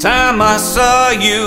saw you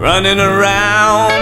running around.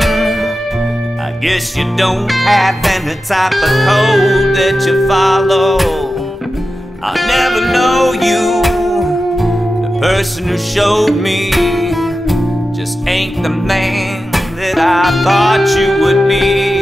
I guess you don't have any type of code that you follow. I'll never know you. The person who showed me just ain't the man that I thought you would be.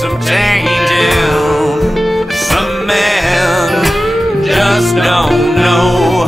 Some changing. Some men just don't know.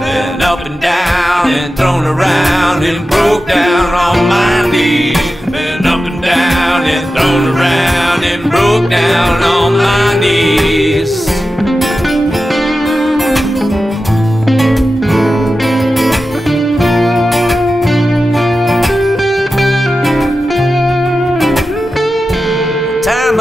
Been up and down and thrown around and broke down on my knees. Been up and down and thrown around and broke down on my knees.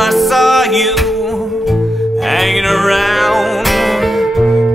I saw you hanging around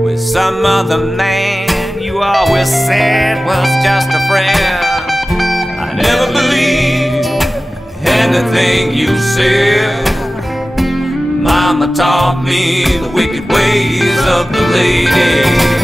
with some other man you always said was just a friend. I never believed anything you said. Mama taught me the wicked ways of the lady.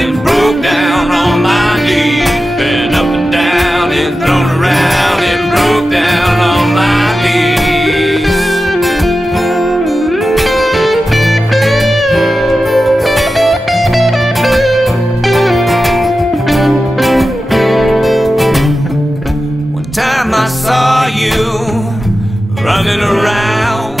Running around.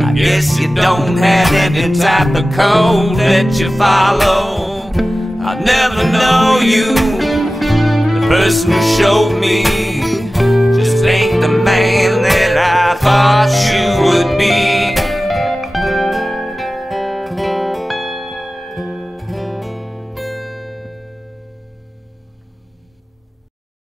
I guess you don't have any type of code that you follow. I'll never know you, the person who showed me